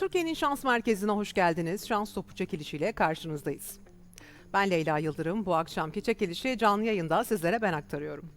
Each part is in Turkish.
Türkiye'nin şans merkezine hoş geldiniz. Şans topu çekilişiyle karşınızdayız. Ben Leyla Yıldırım. Bu akşamki çekilişi canlı yayında sizlere ben aktarıyorum.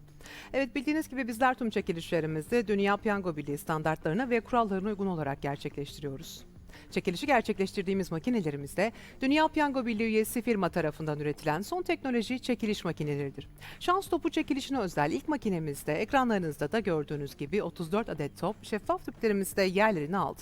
Evet bildiğiniz gibi bizler tüm çekilişlerimizi Dünya Piyango Birliği standartlarına ve kurallarına uygun olarak gerçekleştiriyoruz. Çekilişi gerçekleştirdiğimiz makinelerimizde Dünya Piyango Birliği üyesi firma tarafından üretilen son teknoloji çekiliş makineleridir. Şans topu çekilişine özel ilk makinemizde ekranlarınızda da gördüğünüz gibi 34 adet top şeffaf tüplerimizde yerlerini aldı.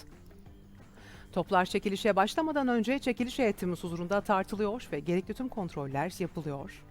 Toplar çekilişe başlamadan önce çekiliş heyetimiz huzurunda tartılıyor ve gerekli tüm kontroller yapılıyor.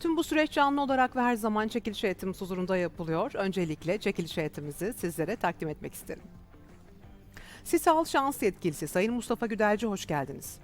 Tüm bu süreç canlı olarak ve her zaman çekiliş heyetimiz huzurunda yapılıyor. Öncelikle çekiliş heyetimizi sizlere takdim etmek isterim. Sisal Şans Yetkilisi Sayın Mustafa Güdelci hoş geldiniz.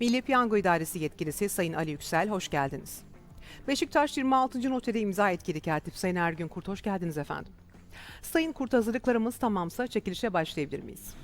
Milli Piyango İdaresi Yetkilisi Sayın Ali Yüksel hoş geldiniz. Beşiktaş 26. noteri imza etkili katip Sayın Ergün Kurt hoş geldiniz efendim. Sayın Kurt hazırlıklarımız tamamsa çekilişe başlayabilir miyiz?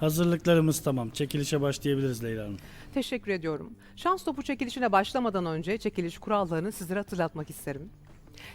Hazırlıklarımız tamam. Çekilişe başlayabiliriz Leyla Hanım. Teşekkür ediyorum. Şans topu çekilişine başlamadan önce çekiliş kurallarını sizlere hatırlatmak isterim.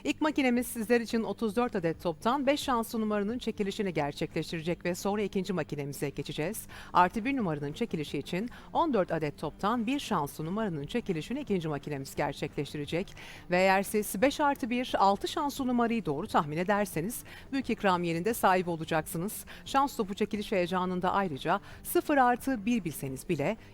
İlk makinemiz sizler için 34 adet toptan 5 şanslı numaranın çekilişini gerçekleştirecek ve sonra ikinci makinemize geçeceğiz. Artı bir numaranın çekilişi için 14 adet toptan 1 şanslı numaranın çekilişini ikinci makinemiz gerçekleştirecek. Ve eğer siz 5 artı 1, 6 şanslı numarayı doğru tahmin ederseniz büyük ikramiyenin de sahibi olacaksınız. Şans topu çekiliş heyecanında ayrıca 0 artı 1 bilseniz bile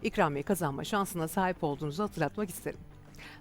ikramiye kazanma şansına sahip olduğunuzu hatırlatmak isterim.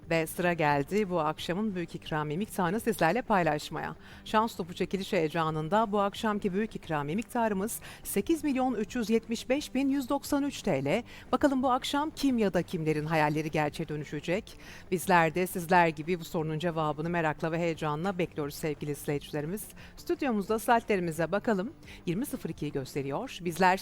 Ve sıra geldi bu akşamın büyük ikramiye miktarını sizlerle paylaşmaya. Şans topu çekiliş heyecanında bu akşamki büyük ikramiye miktarımız 8 milyon 375 bin 193 TL. Bakalım bu akşam kim ya da kimlerin hayalleri gerçeğe dönüşecek? Bizler de sizler gibi bu sorunun cevabını merakla ve heyecanla bekliyoruz sevgili izleyicilerimiz. Stüdyomuzda saatlerimize bakalım. 20.02'yi gösteriyor. Bizler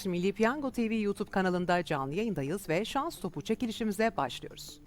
Milli Piyango TV YouTube kanalında canlı yayındayız ve şans topu çekilişimize başlıyoruz.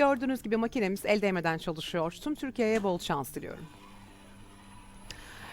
Gördüğünüz gibi makinemiz el değmeden çalışıyor. Tüm Türkiye'ye bol şans diliyorum.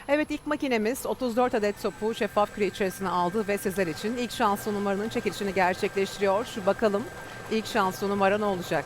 Evet ilk makinemiz 34 adet topu şeffaf küre içerisine aldı ve sizler için ilk şanslı numaranın çekilişini gerçekleştiriyor. Şu bakalım ilk şanslı numara ne olacak?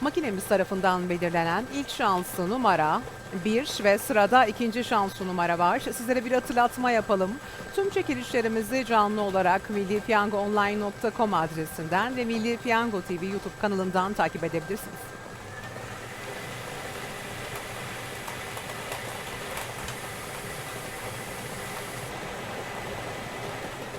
Makinemiz tarafından belirlenen ilk şanslı numara 1 ve sırada ikinci şanslı numara var. Sizlere bir hatırlatma yapalım. Tüm çekilişlerimizi canlı olarak millipiyangoonline.com adresinden ve Milli Piyango TV YouTube kanalından takip edebilirsiniz.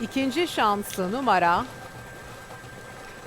İkinci şanslı numara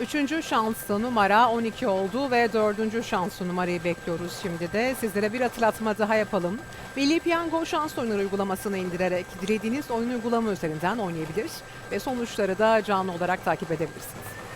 Üçüncü şanslı numara 12 oldu ve dördüncü şanslı numarayı bekliyoruz şimdi de. Sizlere bir hatırlatma daha yapalım. Milli Piyango şans oyunları uygulamasını indirerek dilediğiniz oyun uygulama üzerinden oynayabilir ve sonuçları da canlı olarak takip edebilirsiniz.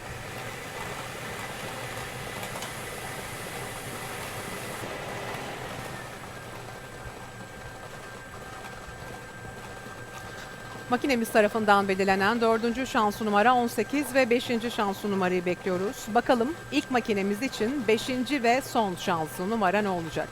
Makinemiz tarafından belirlenen dördüncü şansı numara 18 ve beşinci şansı numarayı bekliyoruz. Bakalım ilk makinemiz için beşinci ve son şansı numara ne olacak?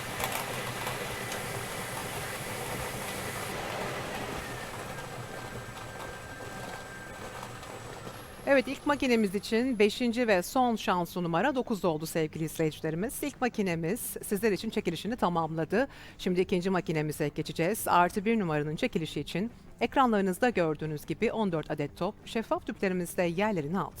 Evet ilk makinemiz için 5. ve son şansı numara 9 oldu sevgili izleyicilerimiz. İlk makinemiz sizler için çekilişini tamamladı. Şimdi ikinci makinemize geçeceğiz. Artı bir numaranın çekilişi için ekranlarınızda gördüğünüz gibi 14 adet top şeffaf tüplerimizde yerlerini aldı.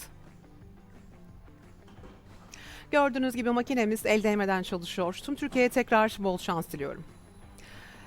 Gördüğünüz gibi makinemiz el değmeden çalışıyor. Tüm Türkiye'ye tekrar bol şans diliyorum.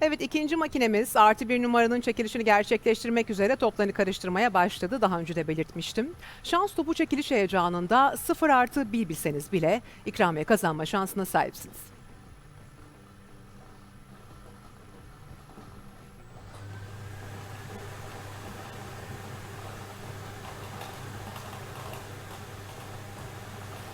Evet ikinci makinemiz artı bir numaranın çekilişini gerçekleştirmek üzere toplarını karıştırmaya başladı. Daha önce de belirtmiştim. Şans topu çekiliş heyecanında 0 artı 1 bilseniz bile ikramiye kazanma şansına sahipsiniz.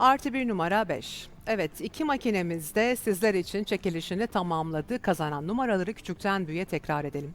Artı bir numara 5. Evet iki makinemiz de sizler için çekilişini tamamladı. Kazanan numaraları küçükten büyüğe tekrar edelim.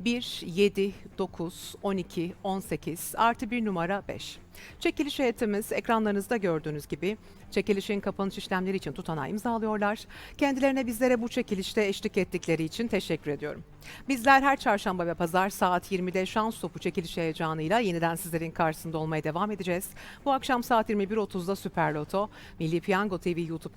1, 7, 9, 12, 18 artı bir numara 5. Çekiliş heyetimiz ekranlarınızda gördüğünüz gibi çekilişin kapanış işlemleri için tutanağı imzalıyorlar. Kendilerine bizlere bu çekilişte eşlik ettikleri için teşekkür ediyorum. Bizler her çarşamba ve pazar saat 20'de şans topu çekiliş heyecanıyla yeniden sizlerin karşısında olmaya devam edeceğiz. Bu akşam saat 21.30'da Süper Loto, Milli Piyango TV YouTube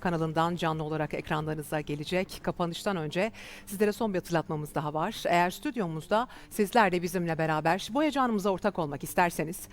kanalından canlı olarak ekranlarınıza gelecek. Kapanıştan önce sizlere son bir hatırlatmamız daha var. Eğer stüdyomuzda sizler de bizimle beraber bu heyecanımıza ortak olmak isterseniz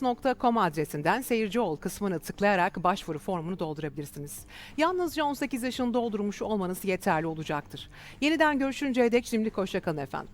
sisalsans.com adresinden seyirci ol kısmını tıklayarak başvuru formunu doldurabilirsiniz. Yalnızca 18 yaşını doldurmuş olmanız yeterli olacaktır. Yeniden görüşünceye dek şimdilik hoşçakalın efendim.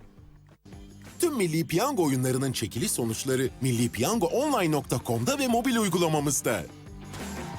Tüm Milli Piyango oyunlarının çekiliş sonuçları millipiyangoonline.com'da ve mobil uygulamamızda.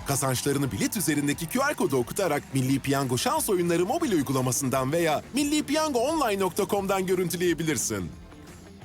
Kazançlarını bilet üzerindeki QR kodu okutarak Milli Piyango şans oyunları mobil uygulamasından veya millipiyangoonline.com'dan görüntüleyebilirsin.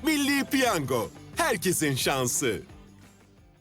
Milli Piyango, herkesin şansı.